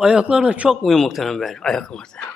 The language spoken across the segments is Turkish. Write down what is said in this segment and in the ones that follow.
Bu ayaklar da çok mühim muhtemelen böyle. Ayak muhtemelen.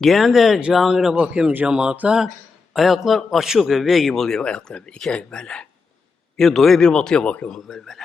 Genelde camilere bakıyorum cemaate, ayaklar açık oluyor, V gibi oluyor ayaklar. iki ayak böyle. Bir doğuya bir batıya bakıyorum böyle böyle.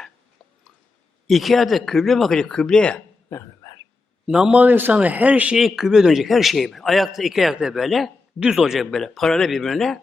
İki ayakta kıble bakacak, kıbleye. Yani böyle. Namaz insanı her şeyi kıble dönecek, her şeyi. Böyle. Ayakta, iki ayakta böyle, düz olacak böyle, paralel birbirine,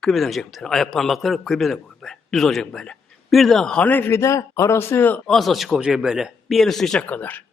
kıble dönecek. muhtemelen. Ayak parmakları kıble dönecek böyle, düz olacak böyle. Bir de Hanefi'de arası az açık olacak böyle, bir yeri sıçacak kadar.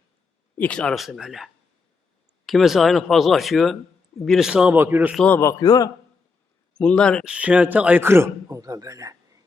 İkisi arası böyle. Kimisi aynı fazla açıyor. Biri sağa bakıyor, biri sola bakıyor. Bunlar sünnete aykırı. Bunlar böyle.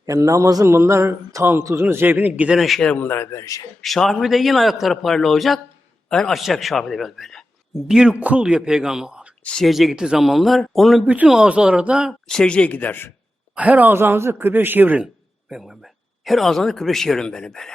Yani namazın bunlar tam tuzunu, zevkini gideren şeyler bunlar böylece. Şafii'de yine ayakları paralel olacak. Ayak açacak Şafii'de böyle böyle. Bir kul diyor Peygamber. Secdeye gittiği zamanlar onun bütün azaları da secdeye gider. Her ağzınızı kıble çevirin. Her ağzınızı kıble çevirin böyle böyle.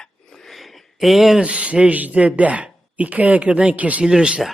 Eğer secdede iki ayak yerden kesilirse,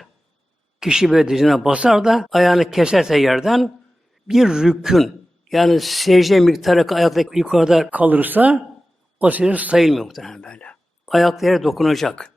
kişi böyle dizine basar da ayağını keserse yerden bir rükün yani secde miktarı ayakta yukarıda kalırsa o secde sayılmıyor muhtemelen böyle. Ayaklara dokunacak.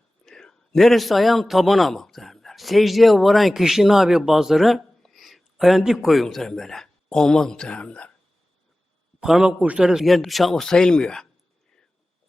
Neresi ayağın tabana muhtemelen. Secdeye varan kişi ne yapıyor bazıları? Ayağını dik koyuyor muhtemelen böyle. Olmaz muhtemelen. Parmak uçları yer sayılmıyor.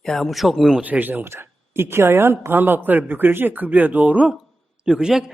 Yani bu çok mühim secde muhtemelen. İki ayağın parmakları bükülecek, kıbleye doğru dökecek.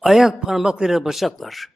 Ayak parmakları basacaklar.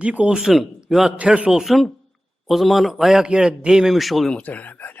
Dik olsun veya ters olsun o zaman ayak yere değmemiş oluyor muhtemelen böyle.